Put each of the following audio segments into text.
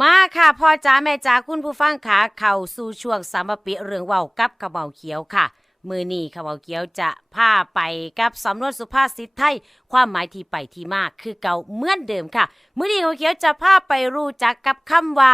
มาค่ะพ่อจ๋าแม่จ๋าคุณผู้ฟังขาเข้าสู่ช่วงสามปิเรื่องเว้ากับขะเบาเขียวค่ะ มือนี้ขะเบาเขียวจะพาไปกับสำนวนสุภาษิตไทย ความหมายที่ไปที่มาคือเก่าเหมือนเดิมค่ะ มือนี้ขะเบาเขียวจะพาไปรู้จักกับคำว่า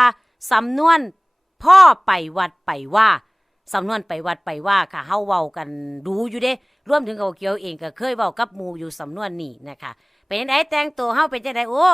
สำนวนพ่อไปวัดไปว่าสำนวนไปวัดไปว่าค่ะเฮาเว้ากันดูอยู่เด้รวมถึงขะเาเขียวเองก็เคยเว้ากับหมู่อยู่สำนวนนี้นะคะ เป็นจังไดแต่งตัวเฮาเป็นจังไดโอ้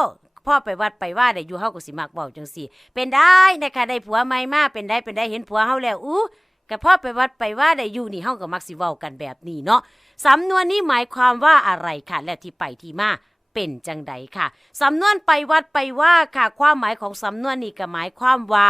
พ่อไปวัดไปว่าได้อยู่เฮาก็สิมักเว้าจังซี่ เป็นได้นะคะได้ผัวใหม่มาเป็นได้เป็นได้เห็นผัวเฮาแล้วอู้ก็พ่อไปวัดไปว่าได้อยู่นี่เฮาก็มักสิเว้ากันแบบนี้เนาะสำนวนนี้หมายความว่าอะไรค่ะและที่ไปที่มาเป็นจังใดค่ะ สำนวนไปวัดไปว่าค่ะ ความหมายของสำนวนนี้ก็หมายความว่า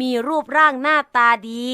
มีรูปร่างหน้าตาดี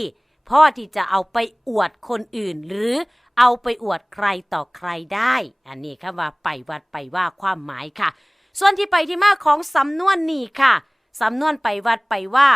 พ่อที่จะเอาไปอวดคนอื่น หรือเอาไปอวดใครต่อใครได้ อันนี้คำว่าไปวัดไปว่าความหมายค่ะ ส่วนที่ไปที่มาของสำนวนนี้ค่ะ สำนวนไปวัดไปว่า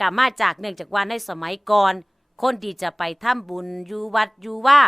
ก็มาจากเนื่องจากว่าในสมัยก่อน คนที่จะไปทำบุญอยู่วัดอยู่ว่า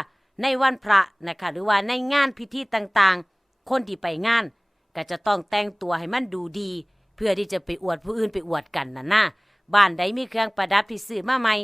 ในวันพระนะคะหรือว่าในงานพิธีต่างๆ คนที่ไปงาน ก็จะต้องแต่งตัวให้มันดูดี เพื่อที่จะไปอวดผู้อื่นไปอวดกันน่ะนะบ้านใดมีเครื่องประดับที่ซื้อมาใหม่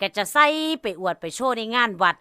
ก็จะใส่ไปอวดไปโชว์ในงานวัด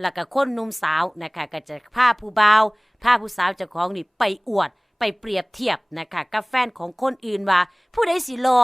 แล้วก็คนหนุ่มสาวนะคะก็จะพาผู้บ่าวพาผู้สาวเจ้าของนี่ไปอวด ไปเปรียบเทียบนะคะกับแฟนของคนอื่นว่า ผู้ใดสิรอ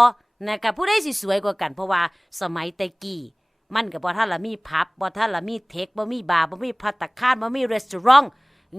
นะคะผู้ใดสิสวยกว่ากัน เพราะว่าสมัยแตะกี้มันก็บ่ท่านละมีพับบ่ท่านละมีเทคบ่มีบาร์บ่มีพัตตาคารบ่มีรีสอร์ท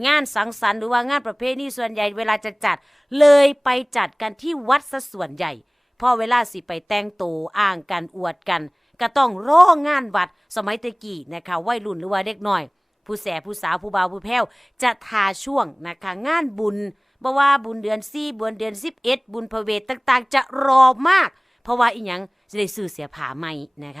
งานสังสรรค์หรือว่างานประเพณีส่วนใหญ่เวลาจะจัด เลยไปจัดกันที่วัดซะส่วนใหญ่พอเวลาสิไปแต่งตัวอ้างกันอวดกัน ก็ต้องร้องงานวัดสมัยตะกี้นะคะวัยรุ่นหรือว่าเด็กน้อย ผู้แสผู้สาวผู้บ่าวผู้แพ้วจะทาช่วงนะคะงานบุญ บ่ว่าบุญเดือนสี่บุญเดือนสิบเอ็ดบุญพระเวทต่างๆ จะรอมาก เพราะว่าอีหยังสิได้ซื้อเสียผ้าใหม่นะค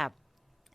รับ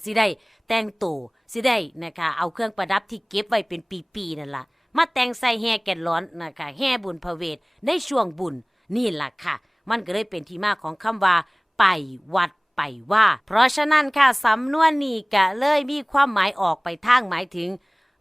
สิได้แต่งตัวสิได้นะคะเอาเครื่องประดับที่เก็บไว้เป็นปีๆนั่นล่ะมาแต่งใส่แห่แก่นร้อนนะคะแห่บุญพระเวทในช่วงบุญนี่ล่ะค่ะ มันก็เลยเป็นที่มาของคำว่า ไปวัดไปว่า เพราะฉะนั้นค่ะสำนวนนี้ก็เลยมีความหมายออกไปทางหมายถึง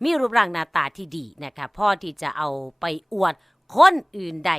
มีรูปร่างหน้าตาที่ดีนะคะพ่อที่จะเอาไปอวด คนอื่นใด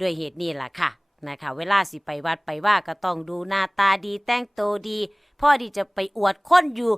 ด้วยเหตุนี้ล่ะค่ะนะคะเวลาสิไปวัดไปว่าก็ต้องดูหน้าตาดีแต่งตัวดี พ่อที่จะไปอวดคนอยู่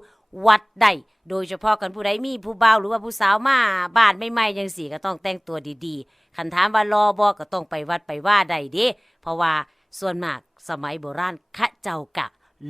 วัดใดโดยเฉพาะกันผู้ใดมีผู้บ่าวหรือว่าผู้สาวมาบ้านไม่ใหม่ยังสีก็ต้องแต่งตัวดีๆคันถามว่ารอบอก็ต้องไปวัดไปว่าใดเด้เพราะว่าส่วนมากสมัยโบราณข้าเจ้ากะ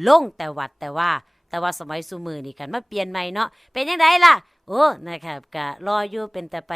ลงแต่วัดแต่ว่า แต่ว่าสมัยสุมือนี่คันมาเปลี่ยนใหม่เนาะเป็นยังไงล่ะ โอ้นะครับกะรออยู่เป็นแต่ไป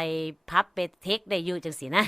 พับไปเทคได้อยู่จังสินะ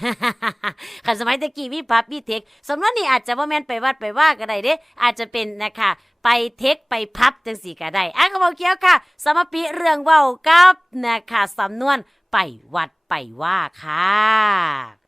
คันสมัยตะกี้มีพับมีเทคสำนวนนี้อาจจะบ่าแม่นไปวัดไปว่าก็ได้เด้อาจจะเป็นนะคะไปเทคไปพับจังสีก็ได้อะก็บอกเกี่ยวค่ะ สมปิเรื่องเว้ากับนะคะสำนวนไปวัดไปว่าค่ะ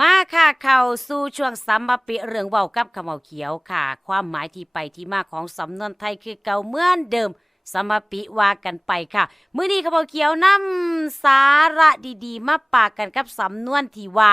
มาค่ะเข้าสู่ช่วงสัมมปิเรื่องเว้ากับขมเมาเขียวค่ะ ความหมายที่ไปที่มาของสำนวนไทยคือเก่าเหมือนเดิม สมปิว่ากันไปค่ะ มื้อนี้ขมเมาเขียวนำสาระดีๆ มาปากกันกับสำนวนที่ว่า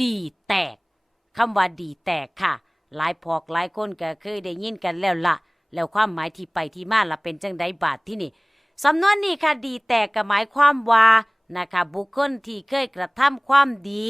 ดีแตกคำว่าดีแตกค่ะ หลายพอกหลายคนก็เคยได้ยินกันแล้วละแล้วความหมายที่ไปที่มาละเป็นจังไดบาทที่นี่สำนวนนี้ค่ะดีแตกก็หมายความว่านะคะบุคคลที่เคยกระทำความดี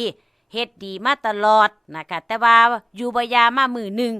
เฮ็ดดีมาตลอดนะคะแต่ว่าอยู่บยามามือหนึ่ง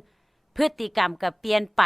พฤติกรรมก็เปลี่ยนไป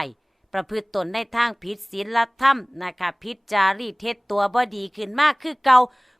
ประพฤติตนในทางผิดศีลธรรมนะคะผิดจารีเฮ็ดตัวบ่ดีขึ้นมากคือเก่า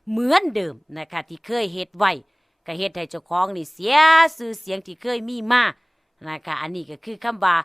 เหมือนเดิมนะคะที่เคยเฮ็ดไว้ก็เฮ็ดให้เจ้าของนี่เสียชื่อเสียงที่เคยมีมานะคะอันนี้ก็คือคำว่า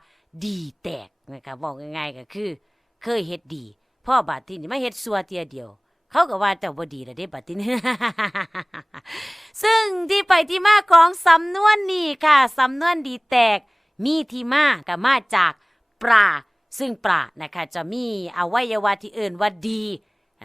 ดีแตกนะคะบอกง่ายๆก็คือ เคยเฮ็ดดีพ่อบาดที่นี่มาเฮ็ดซัวเตียเดียว เขาก็ว่าเจ้าบ่ดีแล้วเด้บาดที่นี่ซึ่งที่ไปที่มาของสำนวนนี้ค่ะสำนวนดีแตกมีที่มาก็มาจากปลา ซึ่งปลานะคะจะมีอวัยวะที่เอิ่นว่าดี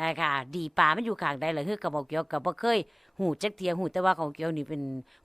นะคะดีปลามันอยู่ข้างใดเล่ะคือกระบอกเกียวกับบ่เคยหูจักเทียหูแต่ว่าของเกียวนี่เป็น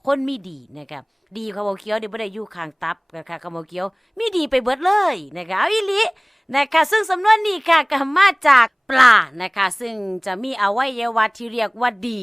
คนมีดีนะคะดีเขาบอกเกียวนี่บ่ได้อยู่ข้างตับนะคะขาบอกเกียวมีดีไปเบิดเลยนะคะเอาอีหลีนะคะซึ่งสำนวนนี้ค่ะก็มาจากปลานะคะซึ่งจะมีอวัยวะที่เรียกว่าดี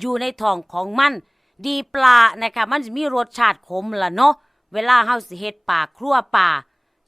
อยู่ในท้องของมัน ดีปลานะคะมันจะมีรสชาติขมล่ะเนาะเวลาเฮาสิเฮ็ดปลาครัวปลา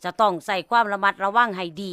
จะต้องใส่ความระมัดระวังให้ดี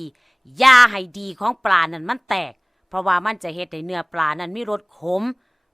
ยาให้ดีของปลานั้นมันแตก เพราะว่ามันจะเฮ็ดให้เนื้อปลานั้นมีรสขม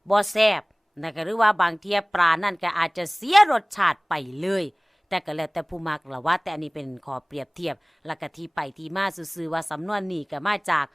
บ่แซ่บนะคะหรือว่าบางเทียปลานั่นก็อาจจะเสียรสชาติไปเลย แต่ก็แล้วแต่ผู้มักละว่า แต่อันนี้เป็นขอเปรียบเทียบแล้วก็ที่ไปที่มาซื่อๆว่าสำนวนนี้ก็มาจาก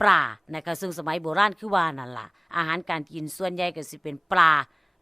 ปลานะคะซึ่งสมัยโบราณคือว่านั่นล่ะ อาหารการกินส่วนใหญ่ก็สิเป็นปลา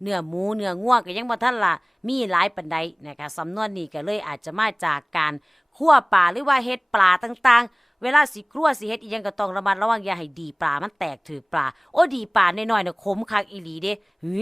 เนื้อหมูเนื้องัวก็ยังบ่ทันละมีหลายปันใดนะคะสำนวนนี้ก็เลยอาจจะมาจากการ คั่วปลาหรือว่าเฮ็ดปลาต่างๆ เวลาสิครัวสิเฮ็ดอีหยังก็ต้องระมัดระวังอย่าให้ดีปลามันแตกถือปลา โอ้ดีปลาน้อยๆน่ะขมคักอีหลีเด้หึ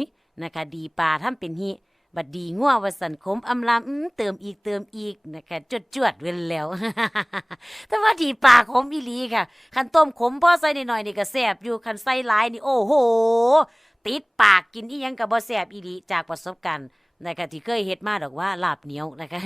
นะคะดีปลาทำเป็นหิบัดดีงัววสันขมอำลำเติมอีกเติมอีกนะคะจวดๆเว้นแล้ว แต่ว่าดีปลาขมอีหลีค่ะ คันต้มขมพ่อใส่น้อยๆนี่ก็แซ่บอยู่คันใส่หลายนี่โอ้โห ติดปากกินอีหยังก็บ่แซ่บอีหลีจากประสบการณ์ นะคะที่เคยเฮ็ดมาดอกว่าลาบเหนียวนะคะ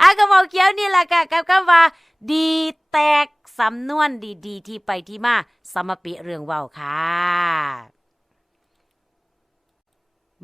อากระเมาเขียวนี่แหละค่ะกับคำว่า ดีแตกสำนวนดีๆ ที่ไปที่มาสมปิเรื่องเว้าค่ะ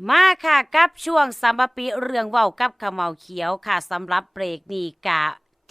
มาค่ะกับช่วงสมปปิเรื่องเว้ากับขมเมาเขียวค่ะสำหรับเบรกนี้กะ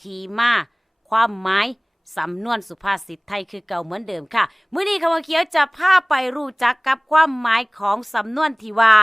ทีมาความหมายสำนวนสุภาษิตไทยคือเก่าเหมือนเดิมค่ะ มื้อนี้ขมเมาเขียวจะพาไปรู้จักกับความหมายของสำนวนที่ว่า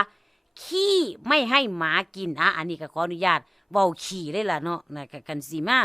ขี้ไม่ให้หมากินอะอันนี้ก็ขออนุญาตเว้าขี้เลยล่ะเนาะนะกันสิมา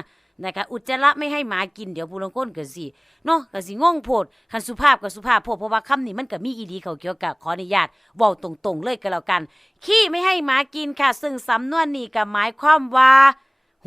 นะคะอุจจาระไม่ให้หมากินเดี๋ยวผู้ลางคนก็สิเนาะก็สิงงโพดคันสุภาพก็สุภาพโพดเพราะว่าคำนี้มันก็มีอีดีเขาเกี่ยวกับขออนุญาตเว้าตรงๆ เลยก็แล้วกัน ขี้ไม่ให้หมากินค่ะ ซึ่งสำนวนนี้ก็หมายความว่า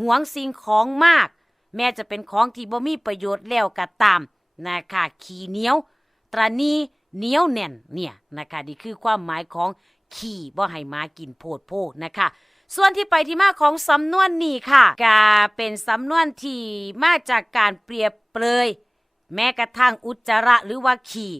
หวงสิ่งของมาก แม้จะเป็นของที่บ่มีประโยชน์แล้วก็ตามนะคะขี้เหนียว ตรานีเหนียวแน่นเนี่ยนะคะนี่คือความหมายของ ขี่บ่ให้หมากินโพดโพนะคะ ส่วนที่ไปที่มาของสำนวนนี้ค่ะกาเป็นสำนวนที่มาจากการเปรียบเปรยแม้กระทั่งอุจจาระหรือว่าขี่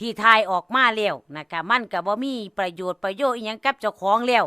ที่ทายออกมาแล้วนะคะมันก็บ่มีประโยชน์ประโยชน์อีหยังกับเจ้าของแล้ว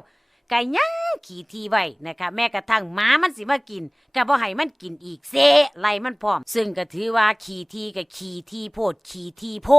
ก็ยังขี่ทีไว้นะคะแม้กระทั่งหมามันสิมากินก็บ่ให้มันกินอีกเซไล่มันพร้อม ซึ่งก็ถือว่าขี่ทีกับขี่ทีโพดขี่ทีโพ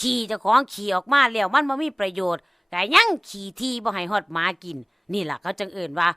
ขี่เจ้าของขี่ออกมาแล้วมันบ่มีประโยชน์ ก็ยังขี่ที่บ่ให้ฮอดหมากิน นี่ล่ะเขาจังเอิ่นว่า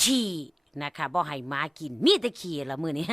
ขี่นะคะบ่ให้หมากินมีแต่ขี่ละมือนี้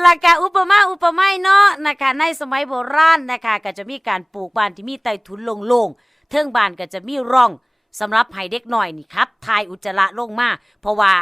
แล้วก็อุปมาอุปไมยเนาะนะคะในสมัยโบราณนะคะก็จะมีการปลูกบ้านที่มีใต้ถุนโล่งๆเทิงบ้านก็จะมีร่องสำหรับให้เด็กน้อยนี่ครับทายอุจจาระลงมาเพราะว่า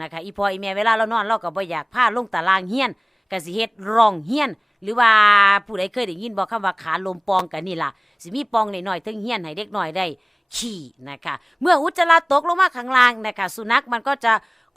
นะคะอีพออีแม่เวลาเรานอนเราก็บ่อยากพาลงตารางเฮียนก็สิเฮ็ดร่องเฮียน หรือว่าผู้ใดเคยได้ยินบอกคำว่าขาลมปองกันนี่ล่ะ สิมีปองหน่อยๆเทิงเฮียนให้เด็กหน้อยได้ขี่นะคะ เมื่ออุจจาระตกลงมาข้างล่างนะคะ สุนัขมันก็จะ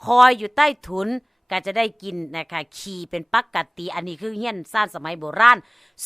คอยอยู่ใต้ถุนก็จะได้กินนะคะขี่เป็นปกติอันนี้คือเฮี้ยนซ่านสมัยโบราณ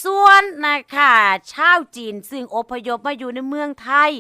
ส่วนนะคะชาวจีนซึ่งอพยพมาอยู่ในเมืองไทย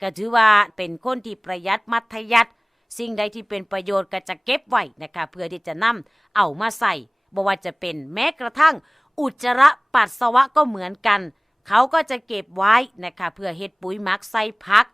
ก็ถือว่าเป็นคนที่ประหยัดมัธยัติสิ่งใดที่เป็นประโยชน์ก็จะเก็บไว้นะคะเพื่อที่จะนำเอามาใส่บ่ว่าจะเป็นแม้กระทั่ง อุจจาระปัสสาวะก็เหมือนกัน เขาก็จะเก็บไว้นะคะเพื่อเฮ็ดปุ๋ยหมักใส่พัก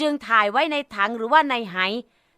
จึงถ่ายไว้ในถังหรือว่าในไห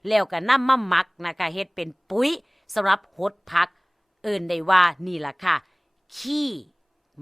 แล้วก็นำมาหมักนะคะเฮ็ดเป็นปุ๋ยสำหรับหดพัก เอิ่นได้ว่านี่ล่ะค่ะ ขี้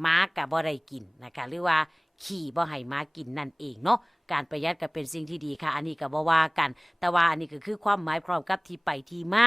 ม้ากับบ่ได้กินนะคะหรือว่าขี่บ่ให้ม้ากินนั่นเองเนาะการประหยัดก็เป็นสิ่งที่ดีค่ะ อันนี้ก็บ่ว่ากัน แต่ว่าอันนี้ก็คือความหมายพร้อมกับที่ไปที่มา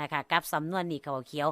นะคะกับสำนวนนี้เขาเขียว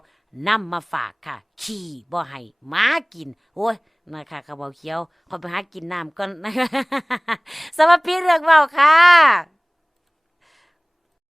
นำมาฝากค่ะ ขี่บ่ให้ม้ากิน โอ้ยนะคะเขาบอกเขียวขอไปหากินน้ำก่อนนะคะสวับพี่เรื่องเบาค่ะ